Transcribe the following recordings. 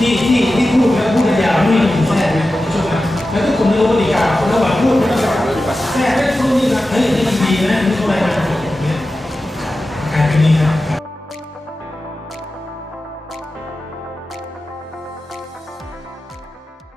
ที่ที่ที่พูดแล้วพูดยาวไม่มีแทรกนะผมชมนะแล้วทุกคนไม่รู้กติการระหว่างพูดไม่ต้องแทรกได้พูดนี่นะเฮ้ยนี่ดีนะนี่เท่าไหร่นะอย่างเงี้ยการเป็นนี้ครับ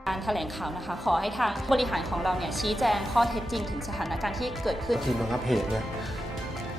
การแถลงข่าวนะคะขอให้ทางบริหารของเราเนี่ยชี้แจงข้อเท็จจริงถึงสถานการณ์ที่เกิดขึ้นทีมระงับเหตุเนี่ย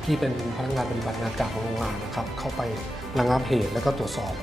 พี่เป็นพนักงานปฏิบัติงานจากของโรงงานนะครับเข้าไประงับเหตุแล้วก็ตรวจสอบ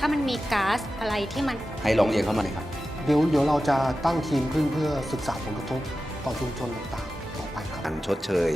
ถ้ามันมีก๊าซอะไรที่มัน ให้ร้องเรียนเข้ามาเลยครับ เดี๋ยวเดี๋ยวเราจะตั้งทีมขึ้นเพื่อศึกษาผลกระทบต่อชุมชนต่างๆ ต่อไปครับอันชดเชย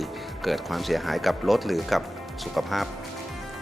เกิดความเสียหายกับรถหรือกับสุขภาพ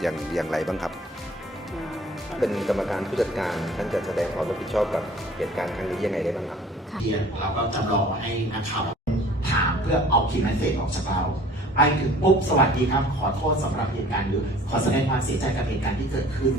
อย่างอย่างไรบ้างครับ เป็นกรรมการผู้จัดการท่านจะแสดงความรับผิดชอบกับเหตุการณ์ครั้งนี้ยังไงได้บ้างครับเพียงเราก็จำลองให้นักข่าวถามเพื่อเอาคีย์แมสเซจออกจากเราไปถึงปุ๊บสวัสดีครับ ขอโทษสำหรับเหตุการณ์หรือขอแสดงความเสียใจกับเหตุการณ์ที่เกิดขึ้น